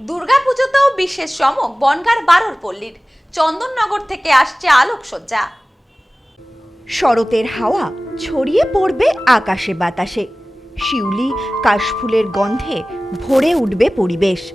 দুর্গাপুজোতেও বিশেষ চমক বনগার বারোর পল্লীর। চন্দননগর থেকে আসছে আলোকসজ্জা। শরতের হাওয়া ছড়িয়ে পড়বে আকাশে বাতাসে। শিউলি, কাশফুলের গন্ধে ভরে উঠবে পরিবেশ।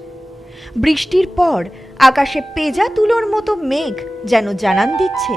বৃষ্টির পর আকাশে পেজা তুলোর মতো মেঘ যেন জানান দিচ্ছে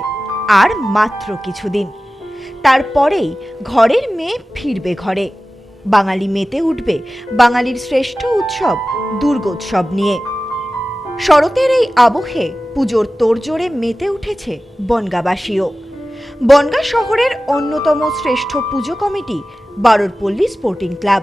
আর মাত্র কিছুদিন। তারপরেই ঘরের মেয়ে ফিরবে ঘরে। বাঙালি মেতে উঠবে বাঙালির শ্রেষ্ঠ উৎসব দুর্গোৎসব নিয়ে। শরতের এই আবহে পুজোর তোড়জোড়ে মেতে উঠেছে বনগাবাসীও। বনগা শহরের অন্যতম শ্রেষ্ঠ পুজো কমিটি বারোরপল্লী স্পোর্টিং ক্লাব।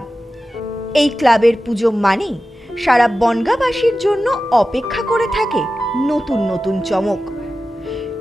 এই ক্লাবের পুজো মানেই সারা বনগাবাসীর জন্য অপেক্ষা করে থাকে নতুন নতুন চমক।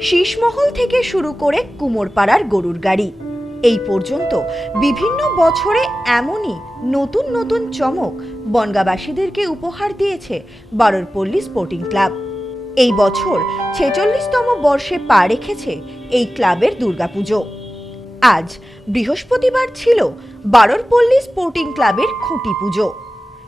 শীষমহল থেকে শুরু করে কুমোরপাড়ার গরুর গাড়ি। এই পর্যন্ত বিভিন্ন বছরে এমনই নতুন নতুন চমক বনগাবাসীদেরকে উপহার দিয়েছে বারোরপল্লী স্পোর্টিং ক্লাব। এই বছর ছেচল্লিশতম বর্ষে পা রেখেছে এই ক্লাবের দুর্গাপুজো। আজ বৃহস্পতিবার ছিল বারোরপল্লী স্পোর্টিং ক্লাবের খুঁটি পুজো।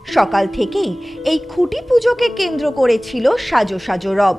সকাল থেকেই এই খুঁটি পুজোকে কেন্দ্র করেছিল সাজো সাজো রব।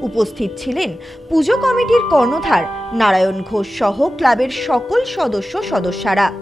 উপস্থিত ছিলেন পুজো কমিটির কর্ণধার নারায়ণ ঘোষ সহ ক্লাবের সকল সদস্য সদস্যরা।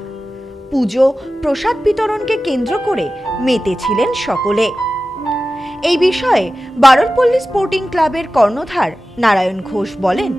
পুজো, প্রসাদ বিতরণকে কেন্দ্র করে মেতেছিলেন সকলে। এই বিষয়ে বাররপল্লী স্পোর্টিং ক্লাবের কর্ণধার নারায়ণ ঘোষ বলেন,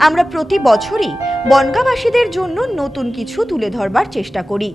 আমরা প্রতি বছরই বনগাবাসীদের জন্য নতুন কিছু তুলে ধরবার চেষ্টা করি।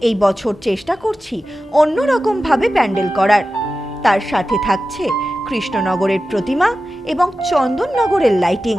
এই বছর চেষ্টা করছি অন্যরকমভাবে প্যান্ডেল করার। তার সাথে থাকছে কৃষ্ণনগরের প্রতিমা এবং চন্দননগরের লাইটিং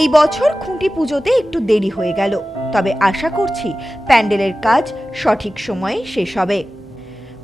এই বছর খুঁটি পুজোতে একটু দেরি হয়ে গেল, তবে আশা করছি প্যান্ডেলের কাজ সঠিক সময়ে শেষ হবে।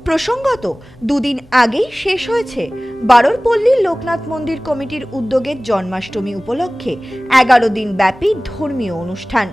প্রসঙ্গত, দুদিন আগেই শেষ হয়েছে বারোরপল্লী লোকনাথ মন্দির কমিটির উদ্যোগে জন্মাষ্টমী উপলক্ষে এগারো দিন ব্যাপী ধর্মীয় অনুষ্ঠান।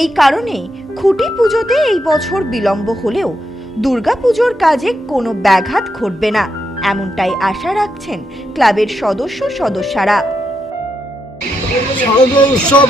এই কারণেই খুঁটি পুজোতে এই বছর বিলম্ব হলেও দুর্গাপুজোর কাজে কোনো ব্যাঘাত ঘটবে না, এমনটাই আশা রাখছেন ক্লাবের সদস্য সদস্যরা। শারদীয় উৎসব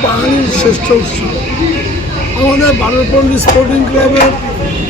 আমাদের বারোপল্লী স্পোর্টিং ক্লাবের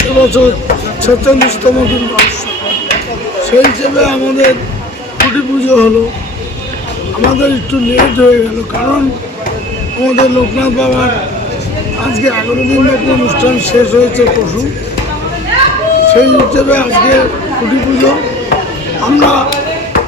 এবছর ছেচল্লিশতম দুর্গা সেই হিসেবে আমাদের খুঁটি পুজো হলো। আমাদের একটু লেট হয়ে গেল কারণ আমাদের লোকনাথ বাবার আজকে এগারো দিন ব্যাপী অনুষ্ঠান শেষ হয়েছে পশু সেই হিসেবে আজকে খুঁটি পুজো আমরা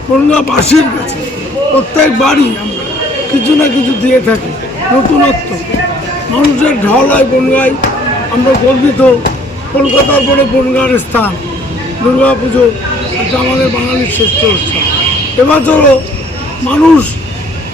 বনগাবাসীর কাছে প্রত্যেক বাড়ি আমরা কিছু না কিছু দিয়ে থাকি, নতুনত্ব। মানুষের ঢল হয় বনগায় আমরা গর্বিত। কলকাতার পরে বনগার স্থান, দুর্গা পুজো, এটা আমাদের বাঙালির শ্রেষ্ঠ উৎসব। এবছরও মানুষ,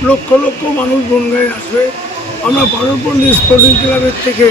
লক্ষ লক্ষ মানুষ বনগায় আসবে। আমরা পারপল্লী স্পোর্টিং ক্লাবের থেকে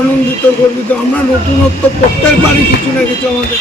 আনন্দিত, গর্বিত। আমরা নতুনত্ব করতে পারি কিছু না কিছু আমাদের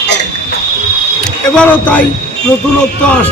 এবারও তাই নতুনত্ব আস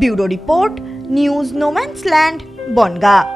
bureau report, news, no man's land, Bangaon.